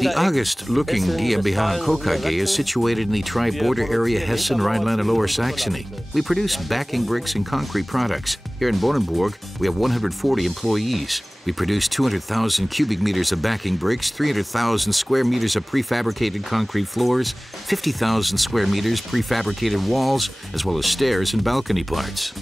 The August Lücking GmbH and Co. KG is situated in the tri-border area Hessen, Rhineland, and Lower Saxony. We produce backing bricks and concrete products. Here in Bonenburg, we have 140 employees. We produce 200,000 cubic meters of backing bricks, 300,000 square meters of prefabricated concrete floors, 50,000 square meters prefabricated walls, as well as stairs and balcony parts.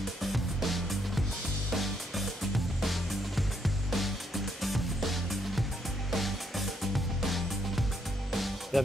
Our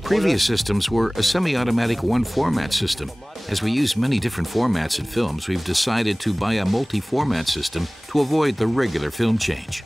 previous systems were a semi-automatic one-format system. As we use many different formats in films, we've decided to buy a multi-format system to avoid the regular film change.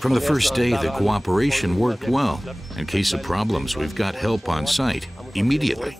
From the first day, the cooperation worked well. In case of problems, we've got help on site immediately.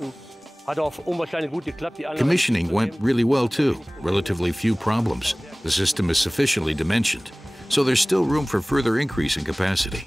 Commissioning went really well too. Relatively few problems. The system is sufficiently dimensioned so there's still room for further increase in capacity.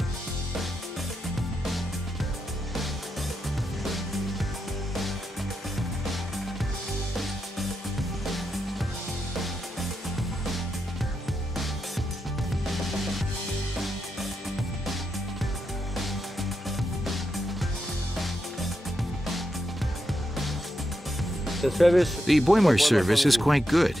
The BEUMER service is quite good.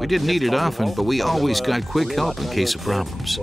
We didn't need it often, but we always got quick help in case of problems.